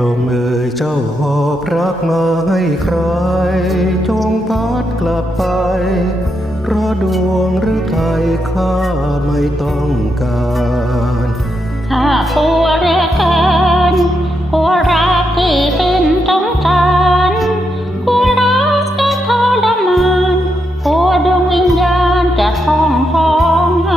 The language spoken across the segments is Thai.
ลมเอ่ยเจ้าหอบรักมาให้ใคร จงพัดกลับไป เพราะดวงหรือไทยข้าไม่ต้องการ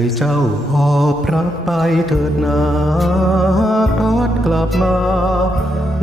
ยเจ้าหอบรักไปเถิดนาพัดกลับมา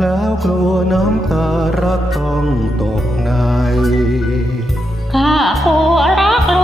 แล้วกลัวน้ำตารักต้องตกในข้ากลัวรักล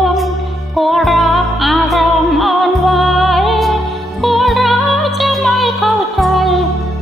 วงกลัวรักอารมณ์อ่อนไหวกลัวรักจะไม่เข้าใจ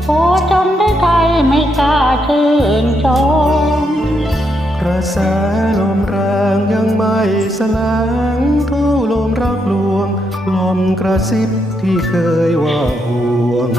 กลัวจนได้ใจไม่กล้าชื่นชมกระแสลมแรงยังไม่แสลงเท่าลมรักลวง ลมกระซิบที่เคยว่าห่วง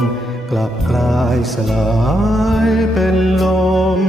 กลับกลายสลายเป็นลม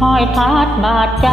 คอยพัดบาดใจ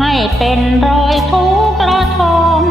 ให้เป็นรอยทุกข์ระทม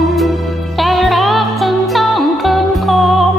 ใจรักจึงต้องคืนคม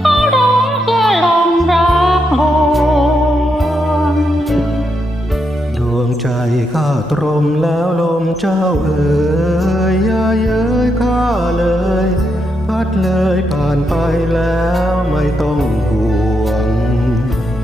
เพราะร้องเพื่อลมรักลวงดวงใจข้าตรมแล้วลมเจ้าเอ๋ยอย่าเย้ยข้าเลย พัดเลยผ่านไปแล้วไม่ต้องห่วง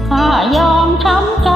ข้ายอมช้ำใจ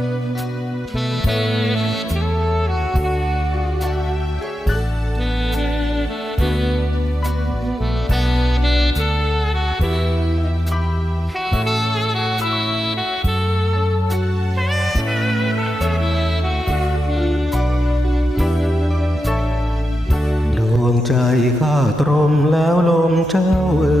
ข้าตรมแล้วลมเจ้าเอ๋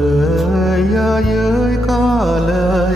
ยอย่าเย้ยข้าเลย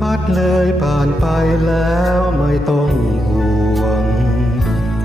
พัดเลยผ่านไปแล้วไม่ต้องห่วง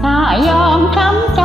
ข้ายอมช้ำใจ